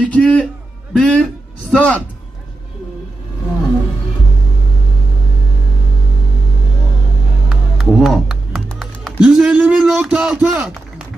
2, 1, start. Oha. 151.6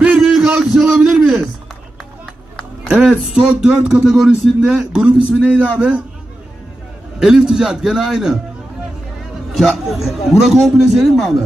Bir büyük alkış alabilir miyiz? Evet stok 4 kategorisinde grup ismi neydi abi? Elif Ticaret gene aynı. Ka Bura komple senin mi abi?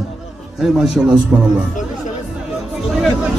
Hey maşallah subhanallah.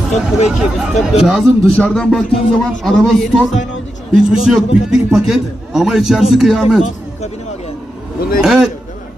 Stok bu. Kazım dışarıdan baktığın zaman araba stok hiçbir şey yok. Piknik paket ama içerisi kıyamet. Kabini var yani. Evet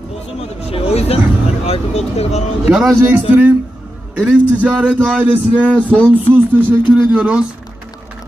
Bozulmadı bir şey. O yüzden hani arka koltukları falan oldu. Garaj Extreme Elif Ticaret ailesine sonsuz teşekkür ediyoruz.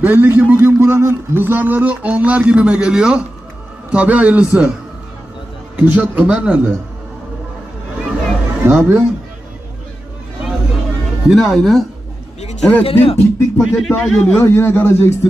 Belli ki bugün buranın hızarları onlar gibime geliyor. Tabii hayırlısı. Kürşat Ömer nerede? Ne yapıyor? Yine aynı. Birinci Evet bir piknik paket daha geliyor. Yine Garaj Extreme.